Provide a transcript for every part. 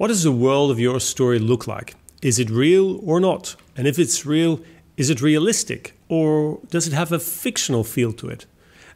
What does the world of your story look like? Is it real or not? And if it's real, is it realistic or does it have a fictional feel to it?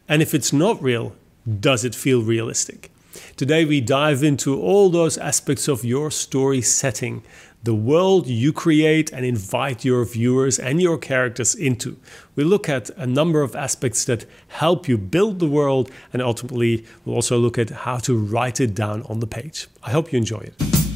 And if it's not real, does it feel realistic? Today, we dive into all those aspects of your story setting, the world you create and invite your viewers and your characters into. We look at a number of aspects that help you build the world, and ultimately, we'll also look at how to write it down on the page. I hope you enjoy it.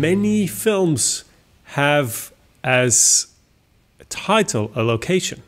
Many films have as a title a location.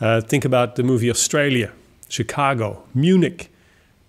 Uh, think about the movie Australia, Chicago, Munich,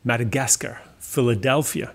Madagascar, Philadelphia.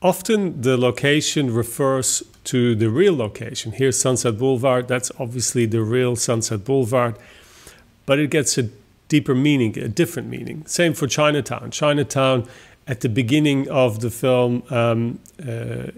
Often the location refers to the real location. Here's Sunset Boulevard, that's obviously the real Sunset Boulevard, but it gets a deeper meaning, a different meaning. Same for Chinatown. Chinatown, at the beginning of the film, um, uh,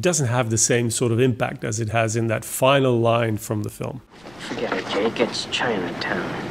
doesn't have the same sort of impact as it has in that final line from the film. Forget it, Jake. It's Chinatown.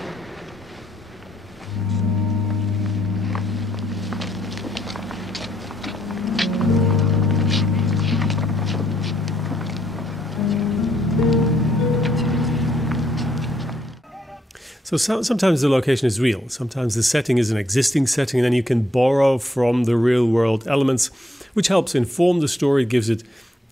So, so, sometimes the location is real. Sometimes the setting is an existing setting, and then you can borrow from the real world elements, which helps inform the story, gives it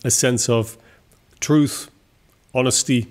a sense of truth, honesty,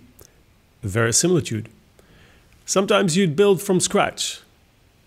verisimilitude. Sometimes you'd build from scratch,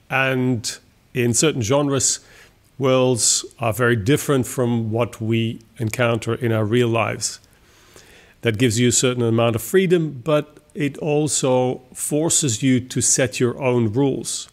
and in certain genres, worlds are very different from what we encounter in our real lives. That gives you a certain amount of freedom, but it also forces you to set your own rules.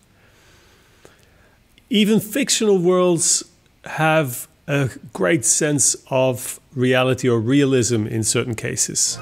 Even fictional worlds have a great sense of reality or realism in certain cases.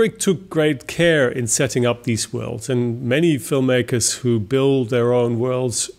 Kubrick took great care in setting up these worlds, and many filmmakers who build their own worlds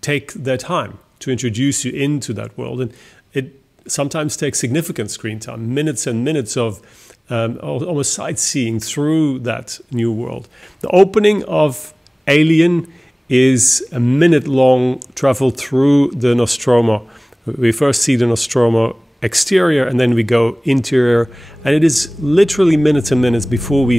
take their time to introduce you into that world. And it sometimes takes significant screen time, minutes and minutes of um, almost sightseeing through that new world. The opening of Alien is a minute long travel through the Nostromo. We first see the Nostromo exterior and then we go interior and it is literally minutes and minutes before we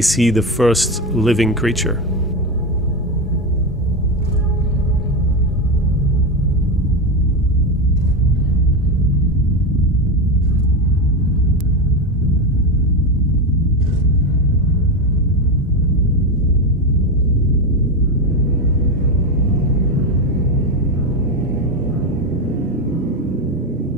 see the first living creature.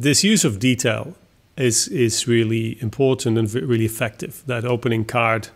This use of detail is is really important and really effective. That opening card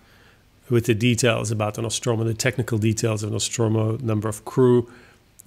with the details about the Nostromo, the technical details of Nostromo, number of crew,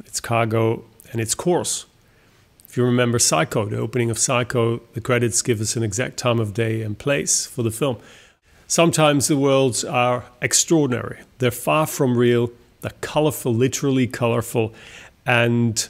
its cargo, and its course. If you remember Psycho, the opening of Psycho, the credits give us an exact time of day and place for the film. Sometimes the worlds are extraordinary. They're far from real. They're colorful, literally colorful, and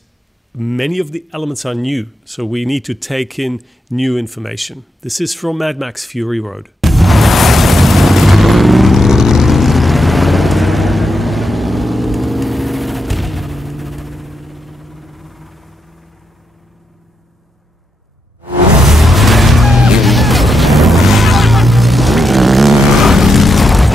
many of the elements are new, so we need to take in new information. This is from Mad Max Fury Road.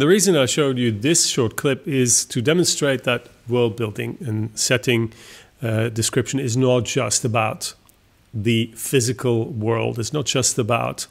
And the reason I showed you this short clip is to demonstrate that world building and setting uh, description is not just about the physical world, it's not just about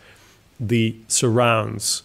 the surrounds.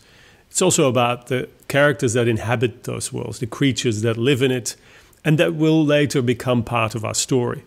It's also about the characters that inhabit those worlds, the creatures that live in it, and that will later become part of our story.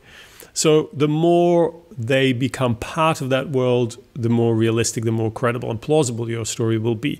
So, the more they become part of that world, the more realistic, the more credible and plausible your story will be.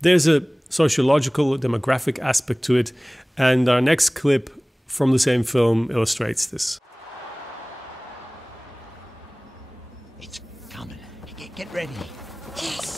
There's a sociological, demographic aspect to it. And our next clip from the same film illustrates this. It's coming. Get, ready. Yes.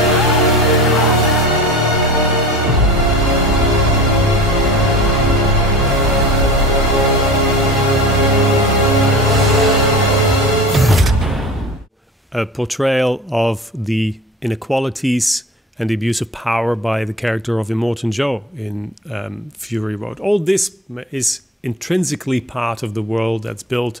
Portrayal of the inequalities and the abuse of power by the character of Immortan Joe in um, Fury Road. All this is intrinsically part of the world that's built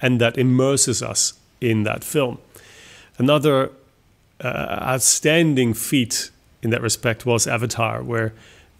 and that immerses us in that film. Another uh, outstanding feat in that respect was Avatar, where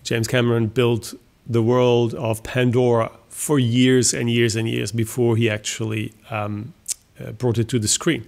James Cameron built the world of Pandora for years and years and years before he actually um, uh, brought it to the screen.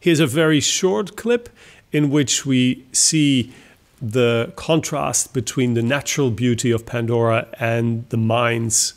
Here's a very short clip in which we see the contrast between the natural beauty of Pandora and the mines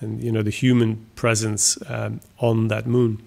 and you know the human presence um, on that moon.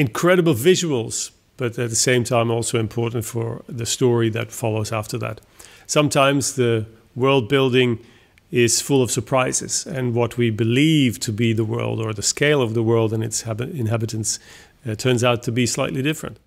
Incredible visuals, but at the same time also important for the story that follows after that. Sometimes the world building is full of surprises, and what we believe to be the world or the scale of the world and its inhabitants uh, turns out to be slightly different.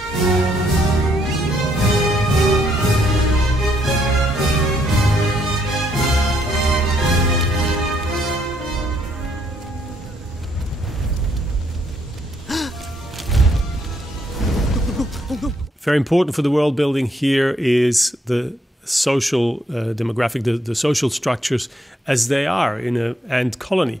Very important for the world building here is the social uh, demographic, the, the social structures as they are in an ant colony.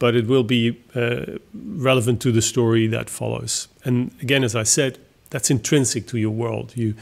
But it will be uh, relevant to the story that follows. And again, as I said, that's intrinsic to your world. You,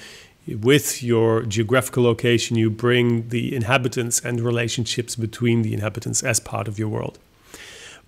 with your geographical location, you bring the inhabitants and relationships between the inhabitants as part of your world.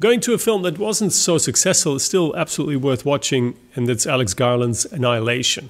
Going to a film that wasn't so successful is still absolutely worth watching, and that's Alex Garland's Annihilation.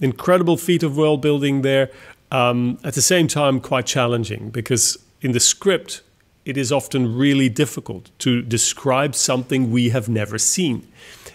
Incredible feat of world building there. Um, at the same time, quite challenging because in the script, it is often really difficult to describe something we have never seen.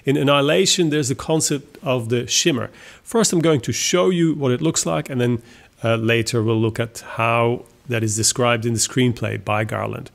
In Annihilation, there's the concept of the shimmer. First, I'm going to show you what it looks like, and then uh, later we'll look at how that is described in the screenplay by Garland.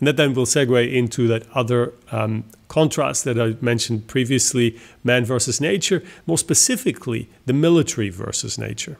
And that then will segue into that other um, contrast that I mentioned previously man versus nature, more specifically, the military versus nature.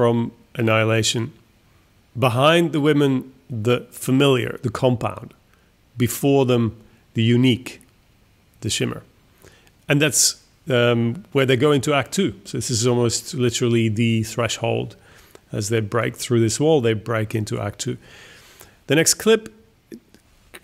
From Annihilation. Behind the women, the familiar, the compound. Before them, the unique, the shimmer. And that's um, where they go into Act Two. So this is almost literally the threshold. As they break through this wall, they break into Act Two. The next clip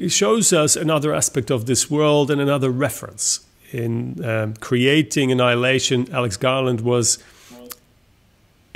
shows us another aspect of this world and another reference. In um, creating Annihilation, Alex Garland was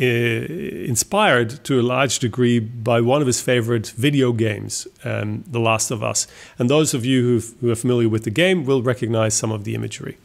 inspired to a large degree by one of his favorite video games, um, The Last of Us. And those of you who are familiar with the game will recognize some of the imagery.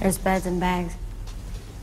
There's beds and bags.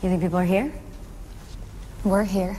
You think people are here? We're here.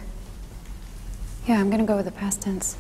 Yeah, I'm gonna go with the past tense.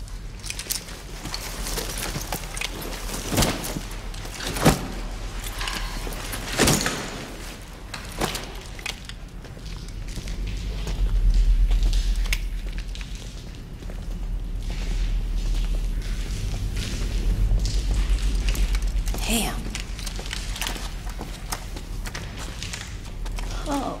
Oh.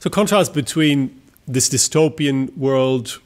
So contrast between this dystopian world,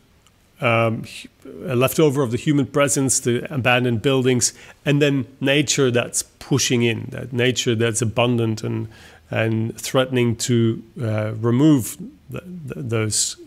um, leftover of the human presence, the abandoned buildings, and then nature that's pushing in, that nature that's abundant and and threatening to uh, remove the, the, those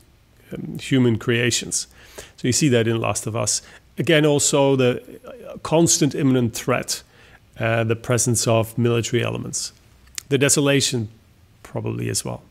um, human creations. So you see that in Last of Us. Again, also the constant imminent threat, uh, the presence of military elements, the desolation, probably as well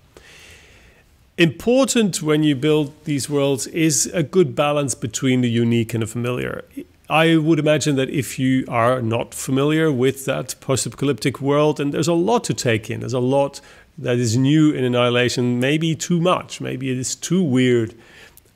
important when you build these worlds is a good balance between the unique and the familiar. I would imagine that if you are not familiar with that post apocalyptic world, and there's a lot to take in, there's a lot that is new in Annihilation, maybe too much, maybe it is too weird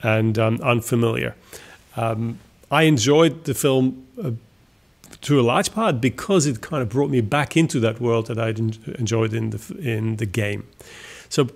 and um, unfamiliar. Um, I enjoyed the film uh, to a large part because it kind of brought me back into that world that I enjoyed in the in the game. So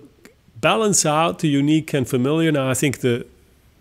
balance out the unique and familiar. Now, I think the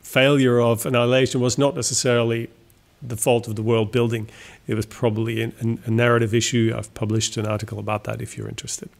failure of Annihilation was not necessarily the fault of the world building. It was probably an, a narrative issue. I've published an article about that if you're interested.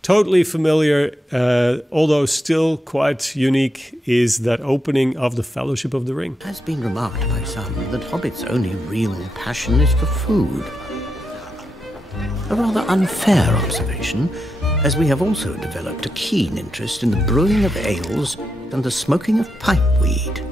Totally familiar, uh, although still quite unique, is that opening of the Fellowship of the Ring. It has been remarked by some that Hobbit's only real passion is for food. A rather unfair observation, as we have also developed a keen interest in the brewing of ales and the smoking of pipeweed.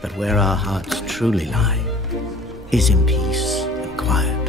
But where our hearts truly lie is in peace and quiet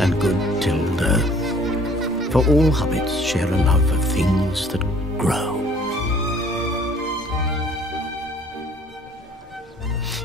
and good tilled earth. For all hobbits share a love of things that grow.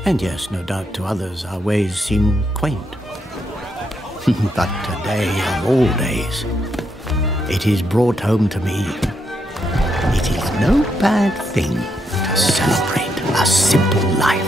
And yes, no doubt to others our ways seem quaint. but today of all days, it is brought home to me. It is no bad thing to celebrate a simple life.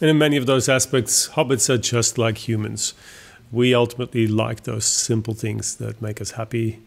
And in many of those aspects, hobbits are just like humans. We ultimately like those simple things that make us happy,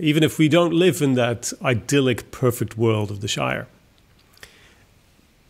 even if we don't live in that idyllic, perfect world of the Shire.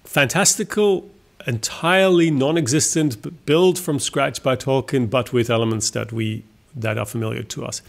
Fantastical entirely non-existent, built from scratch by Tolkien, but with elements that we that are familiar to us.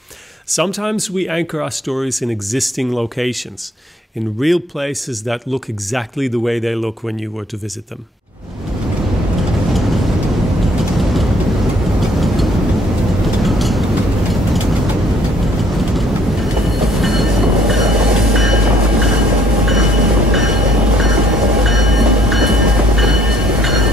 Sometimes we anchor our stories in existing locations, in real places that look exactly the way they look when you were to visit them.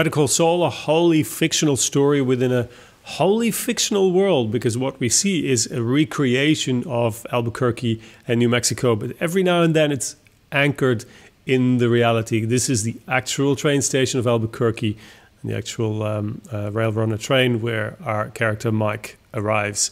Better Call Saul, a wholly fictional story within a wholly fictional world, because what we see is a recreation of Albuquerque and New Mexico, but every now and then it's anchored in the reality. This is the actual train station of Albuquerque, the actual um, uh, railroad train where our character Mike arrives.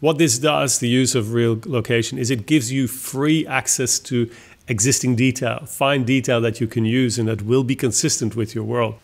What this does, the use of real location, is it gives you free access to existing detail, fine detail that you can use and that will be consistent with your world.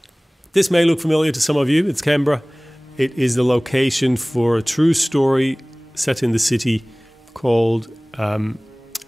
This may look familiar to some of you. It's Canberra. It is the location for a true story set in the city called um,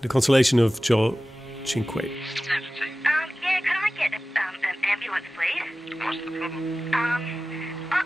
The Consolation of Joe Cinque. Um, yeah, could I get um, an ambulance, please? What's the problem? Um, I,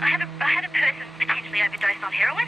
I had a I had a person potentially overdosed on heroin.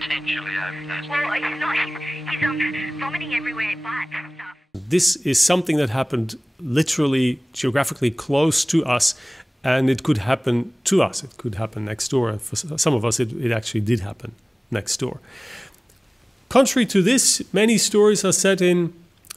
Potentially overdosed. Well, he's not. He's, he's um vomiting everywhere, bites and stuff. This is something that happened literally geographically close to us, and it could happen to us. It could happen next door. And for some of us, it, it actually did happen next door. Contrary to this, many stories are set in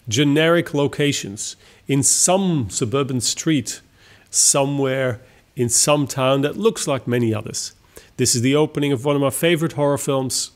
generic locations, in some suburban street, somewhere in some town that looks like many others. This is the opening of one of my favorite horror films,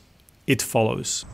It Follows.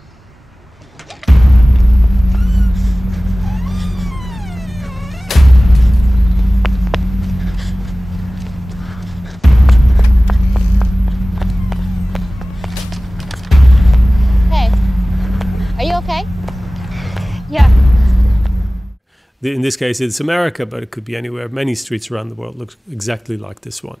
In this case, it's America, but it could be anywhere. Many streets around the world look exactly like this one.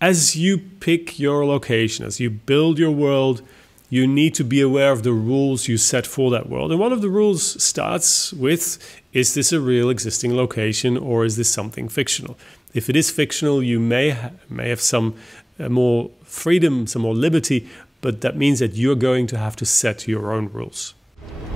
As you pick your location, as you build your world, you need to be aware of the rules you set for that world. And one of the rules starts with is this a real existing location or is this something fictional? If it is fictional, you may, ha- may have some uh, more freedom, some more liberty, but that means that you're going to have to set your own rules.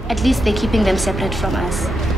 At least they're keeping them separate from us.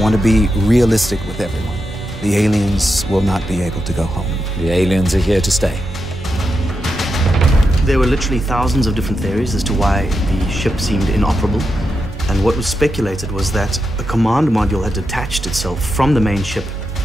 I want to be realistic with everyone. The aliens will not be able to go home. The aliens are here to stay. There were literally thousands of different theories as to why the ship seemed inoperable. And what was speculated was that a command module had detached itself from the main ship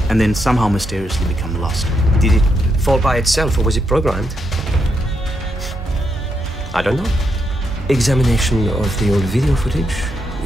and then somehow mysteriously become lost. Did it fall by itself or was it programmed? I don't know. Examination of the old video footage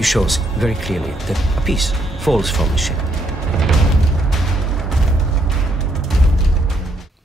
shows very clearly that a piece falls from the ship.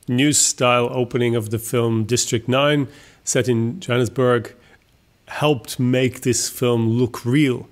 news style opening of the film District 9, set in Johannesburg, helped make this film look real.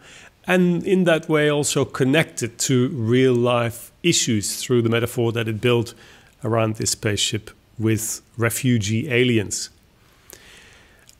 And in that way, also connected to real life issues through the metaphor that it built around this spaceship with refugee aliens.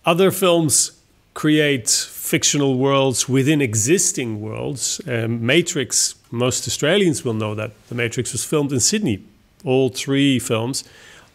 Other films create fictional worlds within existing worlds. Um, Matrix, most Australians will know that The Matrix was filmed in Sydney all three films,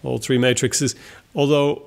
all three matrices, although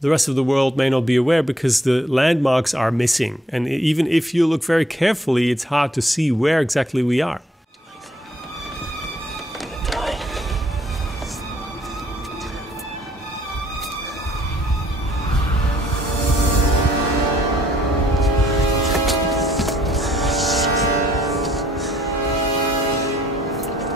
the rest of the world may not be aware because the landmarks are missing. And even if you look very carefully, it's hard to see where exactly we are.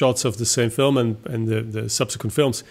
Shots of the same film and, and the, the subsequent films.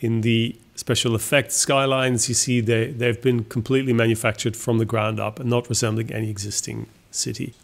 In the special effects skylines, you see they, they've been completely manufactured from the ground up and not resembling any existing city.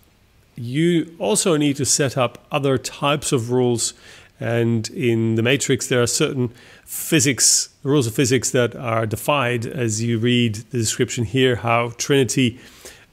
You also need to set up other types of rules. And in the Matrix, there are certain physics, rules of physics that are defied as you read the description here how Trinity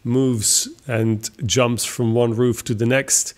moves and jumps from one roof to the next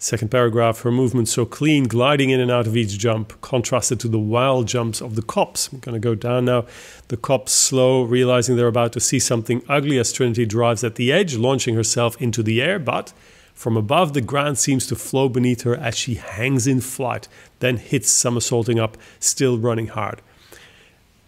Second paragraph, her movement so clean, gliding in and out of each jump, contrasted to the wild jumps of the cops. I'm going to go down now. The cops slow, realizing they're about to see something ugly as Trinity drives at the edge, launching herself into the air, but from above, the ground seems to flow beneath her as she hangs in flight, then hits somersaulting up, still running hard.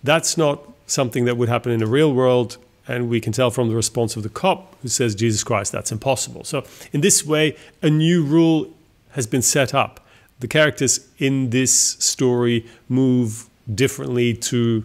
That's not something that would happen in the real world and we can tell from the response of the cop who says, Jesus Christ, that's impossible. So, in this way, a new rule has been set up. The characters in this story move differently to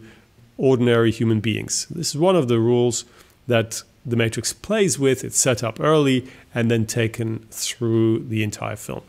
ordinary human beings. This is one of the rules that the Matrix plays with. It's set up early and then taken through the entire film.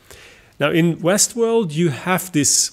Now, in Westworld, you have this,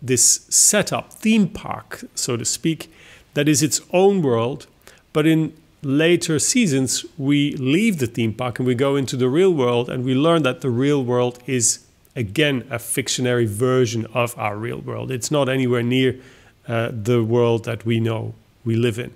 this setup, theme park, so to speak, that is its own world but in later seasons, we leave the theme park and we go into the real world, and we learn that the real world is again a fictionary version of our real world. It's not anywhere near uh, the world that we know we live in.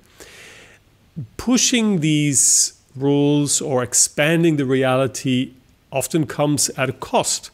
Pushing these rules or expanding the reality often comes at a cost.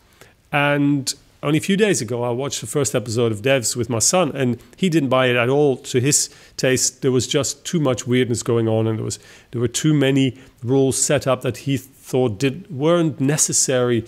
And only a few days ago, I watched the first episode of Devs with my son, and he didn't buy it at all to his taste. There was just too much weirdness going on, and there was there were too many rules set up that he thought did weren't necessary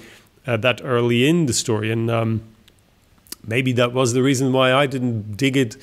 uh, that early in the story, and um, maybe that was the reason why I didn't dig it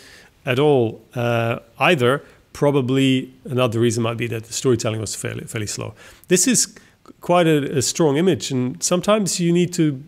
at all uh, either. Probably another reason might be that the storytelling was fairly fairly slow. This is quite a, a strong image, and sometimes you need to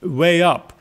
weigh up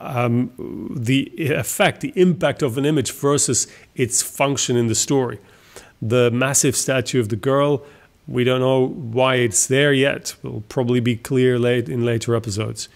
um, the effect, the impact of an image versus its function in the story. The massive statue of the girl, we don't know why it's there yet. Will probably be clear late in later episodes.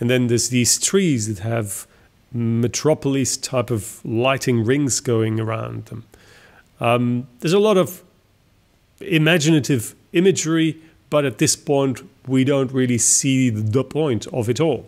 And then there's these trees that have metropolis type of lighting rings going around them. Um, there's a lot of imaginative imagery, but at this point, we don't really see the point of it all.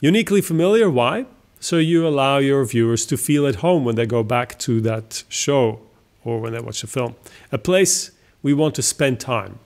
Uniquely familiar, why? So you allow your viewers to feel at home when they go back to that show or when they watch a film. A place we want to spend time,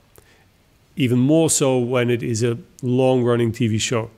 even more so when it is a long running TV show.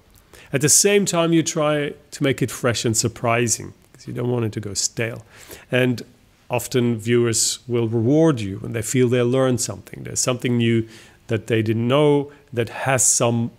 At the same time, you try to make it fresh and surprising because you don't want it to go stale. And often viewers will reward you when they feel they learned something. There's something new that they didn't know that has some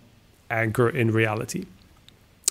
anchor in reality.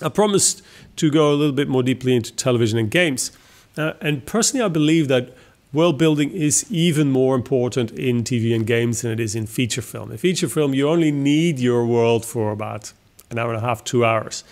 I promised to go a little bit more deeply into television and games. Uh, and personally, I believe that world building is even more important in TV and games than it is in feature film. In feature film, you only need your world for about an hour and a half, two hours,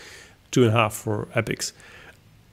two and a half for epics.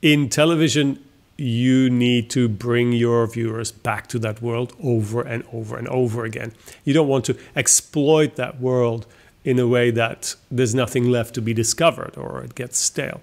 In television, you need to bring your viewers back to that world over and over and over again. You don't want to exploit that world in a way that there's nothing left to be discovered or it gets stale.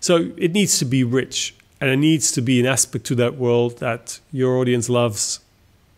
So it needs to be rich and it needs to be an aspect to that world that your audience loves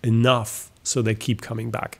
enough so they keep coming back.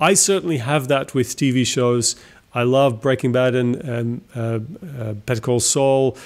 I certainly have that with TV shows. I love Breaking Bad and, and uh, uh, Better Call Saul,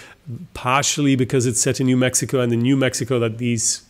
partially because it's set in New Mexico, and the New Mexico that these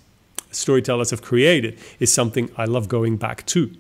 storytellers have created is something I love going back to.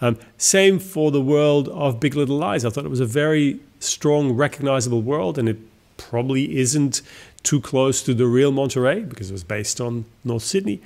Um, same for the world of Big Little Lies. I thought it was a very strong, recognizable world, and it probably isn't too close to the real Monterey because it was based on North Sydney,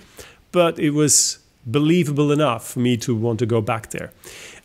but it was believable enough for me to want to go back there.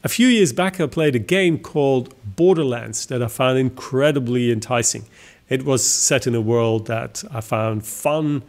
A few years back, I played a game called Borderlands that I found incredibly enticing. It was set in a world that I found fun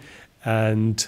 and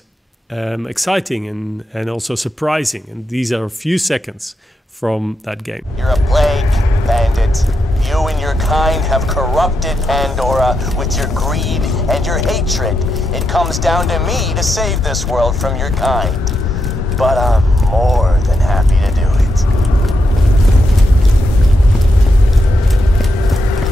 um, exciting and, and also surprising. And these are a few seconds from that game. You're a plague, bandit. You and your kind have corrupted Pandora with your greed and your hatred. It comes down to me to save this world from your kind. But I'm more than happy to do it.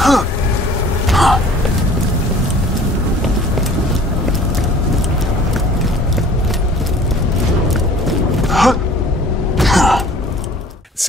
Huh.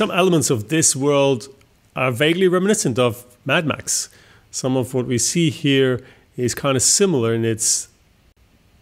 Some elements of this world are vaguely reminiscent of Mad Max. Some of what we see here is kind of similar in its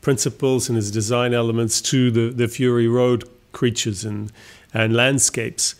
principles and its design elements to the, the Fury Road creatures and, and landscapes.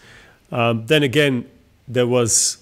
Um, then again, there was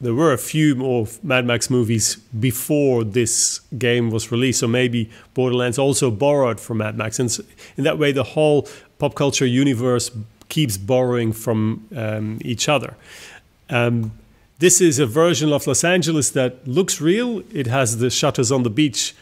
there were a few more Mad Max movies before this game was released, so maybe Borderlands also borrowed from Mad Max, and in that way, the whole pop culture universe keeps borrowing from um, each other. Um, this is a version of Los Angeles that looks real. It has the shutters on the beach,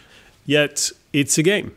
yet it's a game.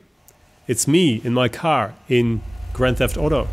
It's me in my car in Grand Theft Auto.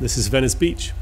This is Venice Beach.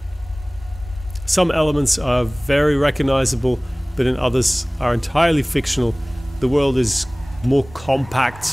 Some elements are very recognizable, but in others are entirely fictional. The world is more compact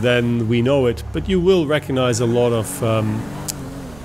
than we know it, but you will recognize a lot of um,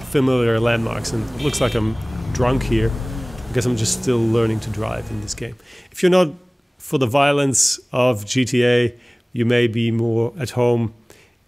familiar landmarks. And it looks like I'm drunk here because I'm just still learning to drive in this game. If you're not for the violence of GTA, you may be more at home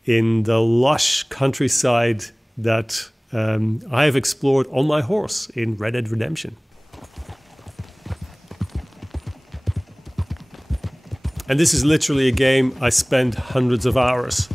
in the lush countryside that um, I have explored on my horse in Red Dead Redemption. And this is literally a game I spend hundreds of hours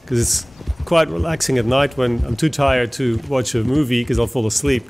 because it's quite relaxing at night when I'm too tired to watch a movie because I'll fall asleep.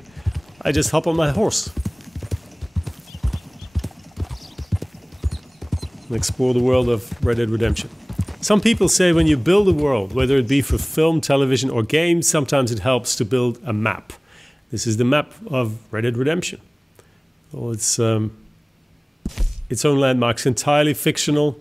I just hop on my horse and explore the world of Red Dead Redemption. Some people say when you build a world, whether it be for film, television, or games, sometimes it helps to build a map. This is the map of Red Dead Redemption. Well, it's um, its own landmarks, entirely fictional,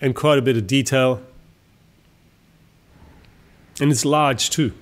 and quite a bit of detail. And it's large too.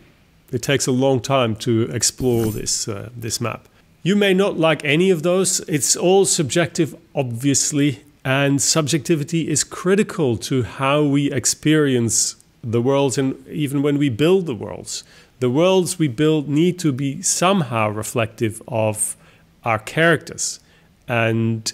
It takes a long time to explore this uh, this map. You may not like any of those. It's all subjective, obviously, and subjectivity is critical to how we experience the worlds and even when we build the worlds. The worlds we build need to be somehow reflective of our characters and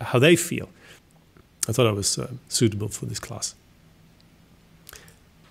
how they feel. I thought I was uh, suitable for this class.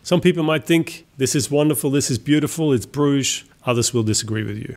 Some people might think this is wonderful, this is beautiful, it's Bruges. Others will disagree with you.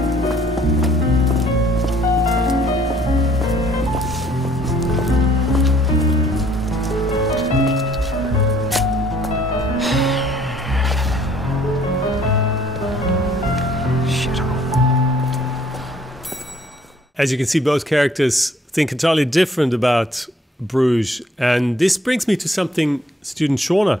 As you can see, both characters think entirely different about Bruges. And this brings me to something student Shauna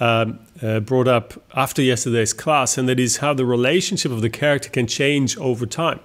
um, uh, brought up after yesterday's class, and that is how the relationship of the character can change over time.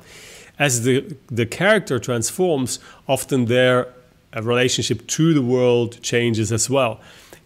As the, the character transforms, often their uh, relationship to the world changes as well.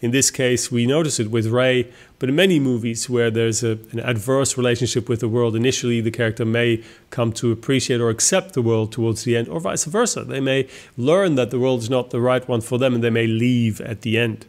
In this case, we notice it with Ray, but in many movies where there's a, an adverse relationship with the world, initially the character may come to appreciate or accept the world towards the end, or vice versa. They may learn that the world is not the right one for them and they may leave at the end.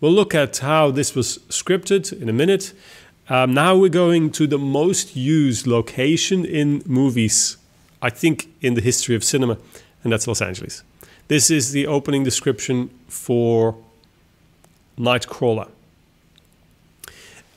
We'll look at how this was scripted in a minute. Um, now we're going to the most used location in movies, I think, in the history of cinema, and that's Los Angeles. This is the opening description for Nightcrawler.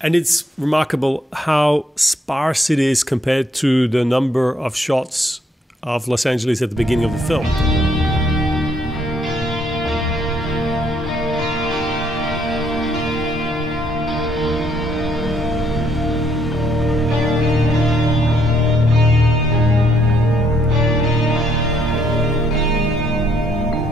And it's remarkable how sparse it is compared to the number of shots of Los Angeles at the beginning of the film.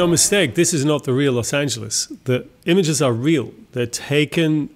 No mistake, this is not the real Los Angeles. The images are real. They're taken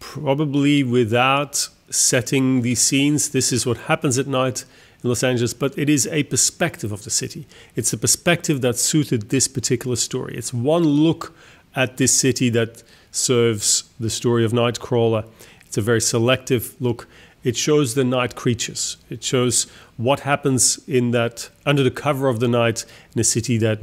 probably without setting these scenes. This is what happens at night in Los Angeles, but it is a perspective of the city. It's a perspective that suited this particular story. It's one look at this city that serves the story of Nightcrawler. It's a very selective look. It shows the night creatures. It shows what happens in that under the cover of the night in a city that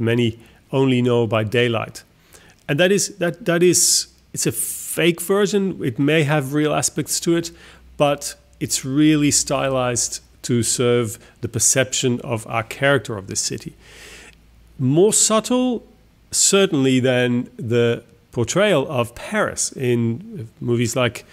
many only know by daylight. And that is that that is it's a fake version. It may have real aspects to it, but it's really stylized to serve the perception of our character of this city. More subtle, certainly, than the portrayal of Paris in movies like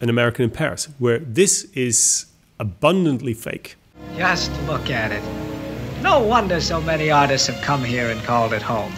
An American in Paris, where this is abundantly fake. Just look at it. No wonder so many artists have come here and called it home.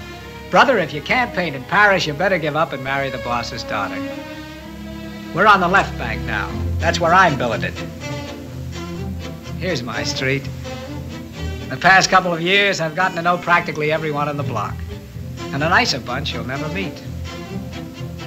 Brother, if you can't paint in Paris, you better give up and marry the boss's daughter. We're on the left bank now. That's where I'm billeted. Here's my street. In the past couple of years, I've gotten to know practically everyone on the block. And a nicer bunch you'll never meet.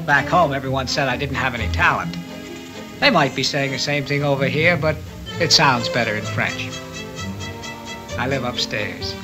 Back home, everyone said I didn't have any talent. They might be saying the same thing over here, but it sounds better in French. I live upstairs.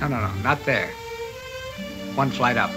No, no, no, not there. One flight up.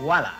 Voila.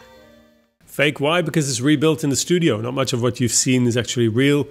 Fake, why? Because it's rebuilt in the studio. Not much of what you've seen is actually real.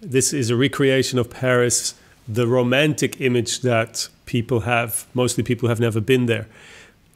This is a recreation of Paris, the romantic image that people have. Mostly people have never been there.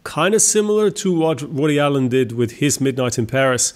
Kind of similar to what Woody Allen did with his Midnight in Paris.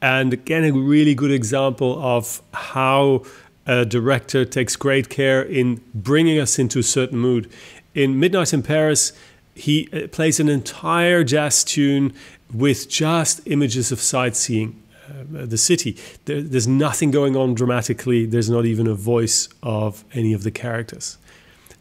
And again, a really good example of how a director takes great care in bringing us into a certain mood. In Midnight in Paris, he uh, plays an entire jazz tune with just images of sightseeing uh, the city. There, there's nothing going on dramatically. There's not even a voice of any of the characters.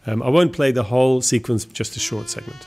Um, I won't play the whole sequence, just a short segment.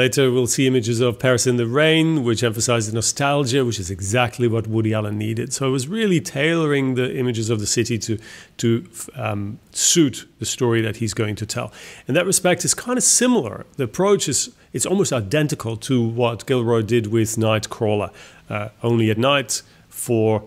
Later, we'll see images of Paris in the Rain, which emphasizes nostalgia, which is exactly what Woody Allen needed. So it was really tailoring the images of the city to, to um, suit the story that he's going to tell. In that respect, it's kind of similar. The approach is it's almost identical to what Gilroy did with Nightcrawler, uh, only at night for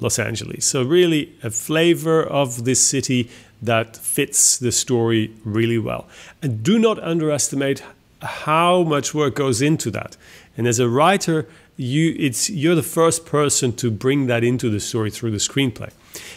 Los Angeles. So really a flavor of this city that fits the story really well. And do not underestimate how much work goes into that. And as a writer, you it's you're the first person to bring that into the story through the screenplay.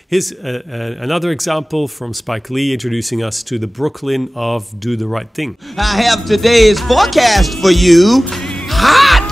Here's uh, uh, another example from Spike Lee introducing us to the Brooklyn of Do the Right Thing. I have today's forecast for you. Hot!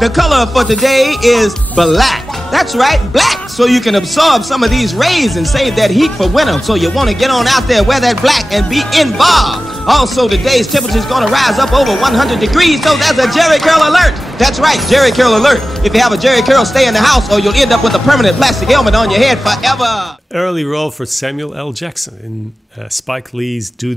The color for today is black. That's right, black, so you can absorb some of these rays and save that heat for winter. So you want to get on out there, wear that black, and be involved. Also, today's temperature is going to rise up over 100 degrees, so that's a Jheri curl alert. That's right, Jheri curl alert. If you have a Jheri curl, stay in the house, or you'll end up with a permanent plastic helmet on your head forever. Early role for Samuel L. Jackson in uh, Spike Lee's Do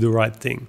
the Right Thing.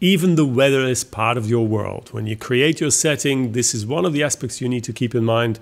Even the weather is part of your world. When you create your setting, this is one of the aspects you need to keep in mind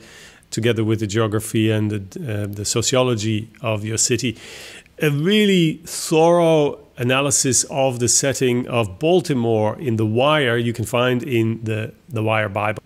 together with the geography and the, uh, the sociology of your city. A really thorough analysis of the setting of Baltimore in The Wire you can find in the, the Wire Bible.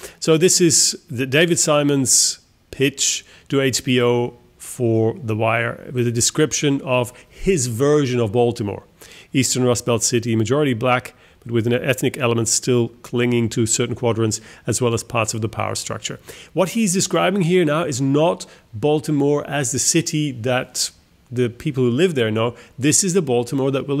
So, this is the David Simon's pitch to HBO for The Wire with a description of his version of Baltimore. Eastern Rust Belt city, majority black, but with an ethnic element still clinging to certain quadrants as well as parts of the power structure. What he's describing here now is not Baltimore as the city that the people who live there know. This is the Baltimore that will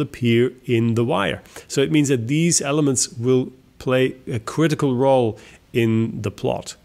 appear in The Wire. So it means that these elements will play a critical role in the plot.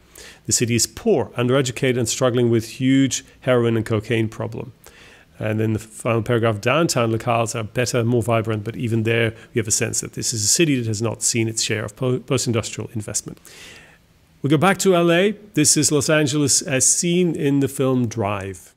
The city is poor, undereducated, and struggling with huge heroin and cocaine problem. And then the final paragraph, downtown locales are better, more vibrant, but even there, we have a sense that this is a city that has not seen its share of post industrial investment. We go back to LA. This is Los Angeles as seen in the film Drive.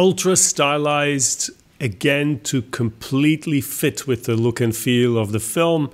Ultra stylized again to completely fit with the look and feel of the film.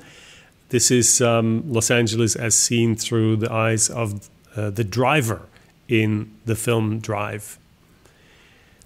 This is um, Los Angeles as seen through the eyes of uh, the driver in the film Drive.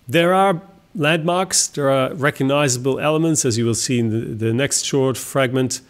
There are landmarks, there are recognizable elements, as you will see in the, the next short fragment,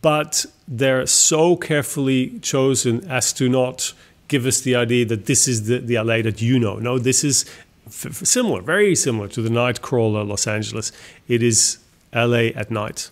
but they're so carefully chosen as to not give us the idea that this is the, the LA that you know. No, this is similar, very similar to the Nightcrawler Los Angeles. It is LA at night.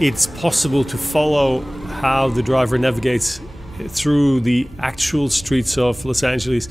It's possible to follow how the driver navigates through the actual streets of Los Angeles,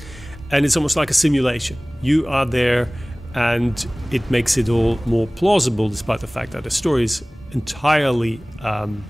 and it's almost like a simulation. You are there, and it makes it all more plausible, despite the fact that the story is entirely um,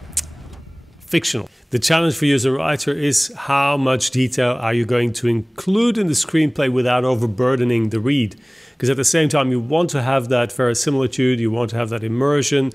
fictional. The challenge for you as a writer is how much detail are you going to include in the screenplay without overburdening the read? Because at the same time, you want to have that verisimilitude, you want to have that immersion,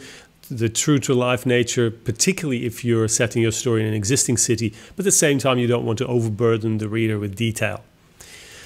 the true to life nature, particularly if you're setting your story in an existing city, but at the same time, you don't want to overburden the reader with detail.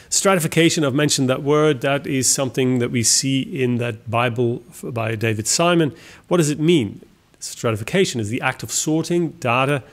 Stratification, I've mentioned that word, that is something that we see in that Bible by David Simon. What does it mean? Stratification is the act of sorting data,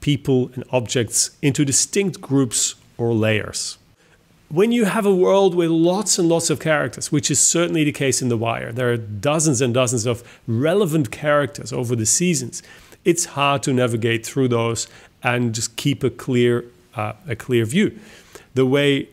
people, and objects into distinct groups or layers when you have a world with lots and lots of characters, which is certainly the case in The Wire, there are dozens and dozens of relevant characters over the seasons. It's hard to navigate through those and just keep a clear uh, a clear view. The way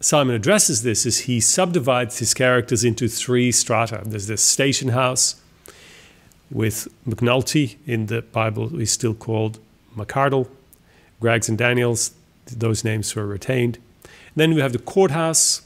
Simon addresses this is he subdivides his characters into three strata. There's the station house with McNulty in the Bible, he's still called McCardle, Greggs and Daniels, those names were retained. Then we have the courthouse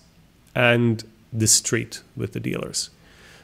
and the street with the dealers.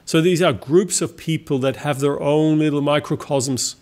So these are groups of people that have their own little microcosms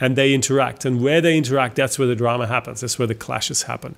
and they interact. And where they interact, that's where the drama happens, that's where the clashes happen.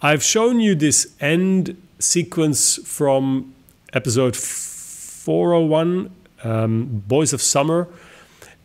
I've shown you this end sequence from episode 401, um, Boys of Summer,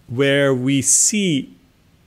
where we see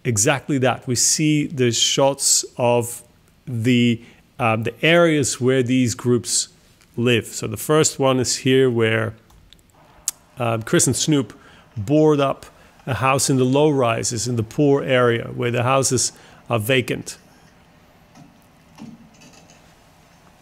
exactly that. We see the shots of the um, the areas where these groups live. So the first one is here where um, Chris and Snoop board up a house in the low rises in the poor area where the houses are vacant.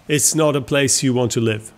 It's not a place you want to live.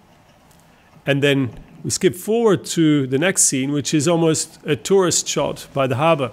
And then we skip forward to the next scene, which is almost a tourist shot by the harbor.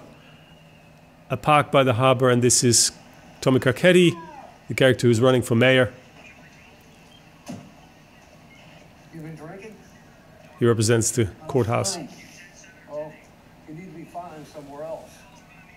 A park by the harbor, and this is Tommy Carcetti the character who's running for mayor. He represents the courthouse. Well, oh, you need to be fine somewhere else.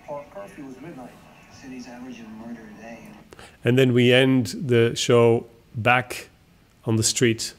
Park Curfew was midnight. City's averaging murder a day. And then we end the show back on the street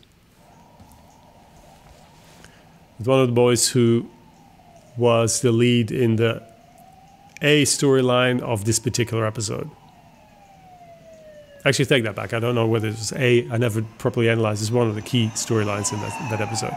with one of the boys who was the lead in the A storyline of this particular episode. Actually, take that back. I don't know whether it was A. I never properly analyzed. It's one of the key storylines in that, that episode.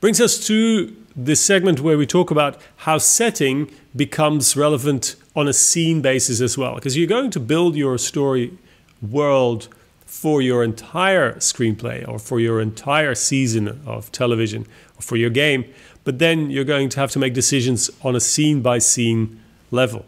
Brings us to this segment where we talk about how setting becomes relevant on a scene basis as well. Because you're going to build your story world for your entire screenplay or for your entire season of television or for your game, but then you're going to have to make decisions on a scene by scene level.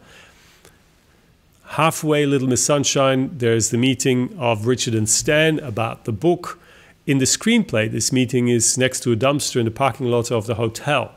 Halfway, Little Miss Sunshine, there's the meeting of Richard and Stan about the book. In the screenplay, this meeting is next to a dumpster in the parking lot of the hotel.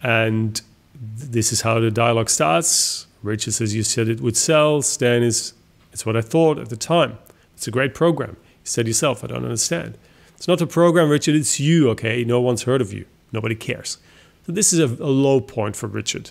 And this is how the dialogue starts. Richard says, You said it would sell. Stan is, It's what I thought at the time. It's a great program. You said yourself, I don't understand. It's not a program, Richard, it's you, okay? No one's heard of you. Nobody cares. So this is a, a low point for Richard.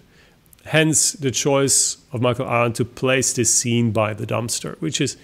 Hence the choice of Michael Arndt to place this scene by the dumpster, which is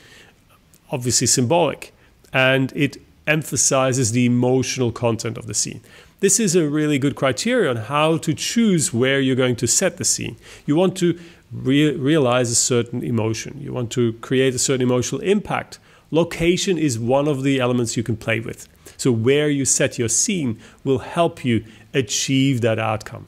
obviously symbolic. And it emphasizes the emotional content of the scene. This is a really good criteria on how to choose where you're going to set the scene. You want to re- realize a certain emotion, you want to create a certain emotional impact. Location is one of the elements you can play with. So, where you set your scene will help you achieve that outcome.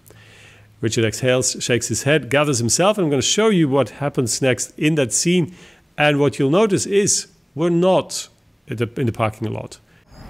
Richard exhales, shakes his head, gathers himself, and I'm going to show you what happens next in that scene. And what you'll notice is we're not in the, in the parking lot.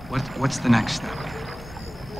What, what's the next step?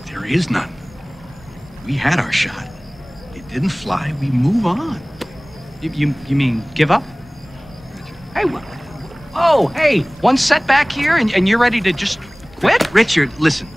There is none. We had our shot. It didn't fly. We move on. You, you, you mean give up? Hey, wha- oh, hey, one setback here and, and you're ready to just quit? Richard, listen.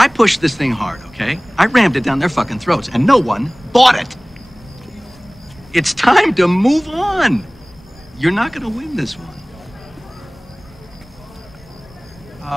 I pushed this thing hard, okay? I rammed it down their fucking throats, and no one bought it. It's time to move on. You're not gonna win this one.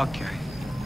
Okay.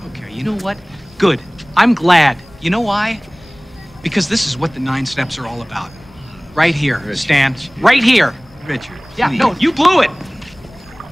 Okay, you know what? Good. I'm glad. You know why? Because this is what the nine steps are all about. Right here, Stan. Right here. Richard. Yeah, no, you blew it.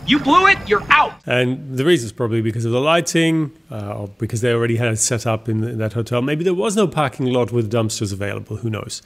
You blew it, you're out. And the reason is probably because of the lighting, uh, or because they already had it set up in, in that hotel. Maybe there was no parking lot with dumpsters available. Who knows?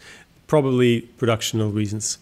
Probably productional reasons.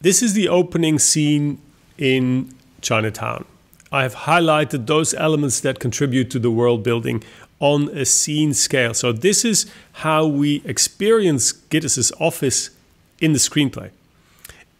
This is the opening scene in Chinatown. I have highlighted those elements that contribute to the world building on a scene scale. So, this is how we experience Gittes's office in the screenplay.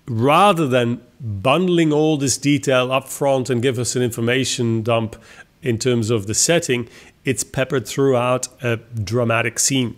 Rather than bundling all this detail up front and give us an information dump in terms of the setting, it's peppered throughout a dramatic scene.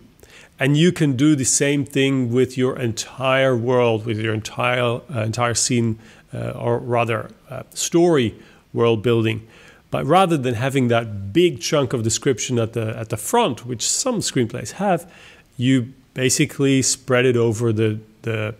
And you can do the same thing with your entire world, with your entire uh, entire scene, uh, or rather, uh, story world building. But rather than having that big chunk of description at the at the front, which some screenplays have, you basically spread it over the the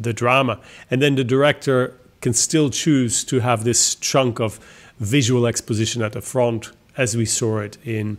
the drama, and then the director can still choose to have this chunk of visual exposition at the front, as we saw it in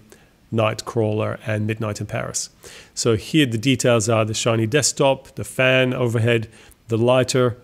Nightcrawler and Midnight in Paris. So here the details are the shiny desktop, the fan overhead, the lighter,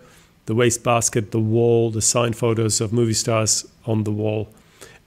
the wastebasket, the wall, the sign photos of movie stars on the wall,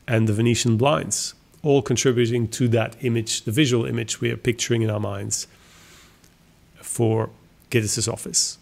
and the Venetian blinds, all contributing to that image, the visual image we are picturing in our minds for Gittes's office.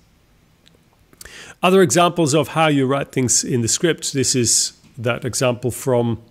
Other examples of how you write things in the script. This is that example from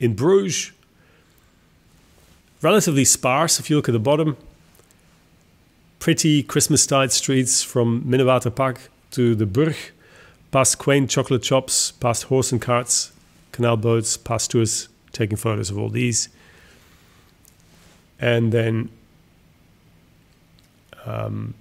In Bruges. Relatively sparse if you look at the bottom. Pretty Christmas-tide streets from Minnewater Park to the Burg, past quaint chocolate shops, past horse and carts, canal boats, past tourists taking photos of all these. And then um,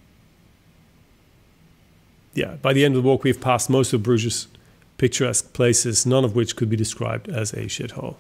yeah, by the end of the walk, we've passed most of Bruges' picturesque places, none of which could be described as a shithole.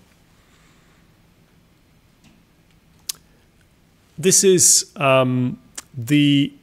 This is um, the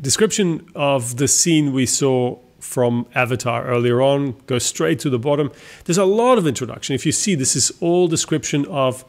description of the scene we saw from Avatar earlier on. Go straight to the bottom. There's a lot of introduction. If you see, this is all description of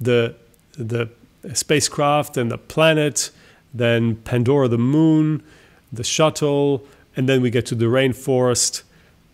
the the spacecraft and the planet, then Pandora, the moon, the shuttle, and then we get to the rainforest.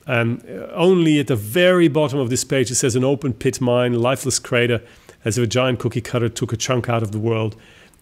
And uh, only at the very bottom of this page it says an open pit mine, lifeless crater, as if a giant cookie cutter took a chunk out of the world.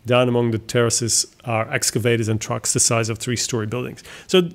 Down among the terraces are excavators and trucks the size of three story buildings. So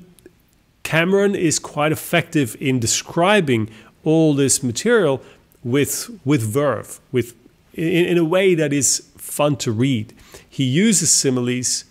Cameron is quite effective in describing all this material with, with verve, with, in, in a way that is fun to read. He uses similes.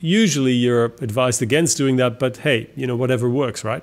Usually you're advised against doing that, but hey, you know, whatever works, right?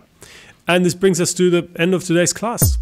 And this brings us to the end of today's class.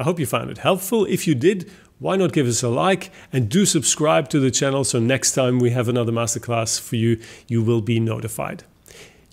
I hope you found it helpful. If you did, why not give us a like and do subscribe to the channel so next time we have another masterclass for you, you will be notified.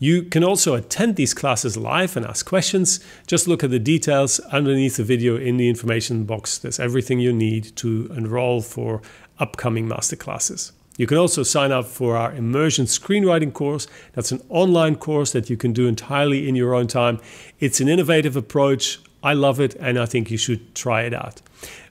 You can also attend these classes live and ask questions. Just look at the details underneath the video in the information box. There's everything you need to enroll for upcoming masterclasses. You can also sign up for our immersion screenwriting course. That's an online course that you can do entirely in your own time. It's an innovative approach. I love it and I think you should try it out.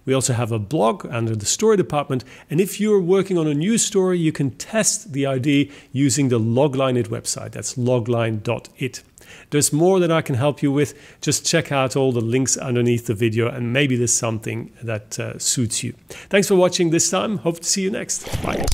We also have a blog under the story department. And if you're working on a new story, you can test the idea using the Logline.it website. That's logline.it. There's more that I can help you with. Just check out all the links underneath the video and maybe there's something that uh, suits you. Thanks for watching this time. Hope to see you next. Bye.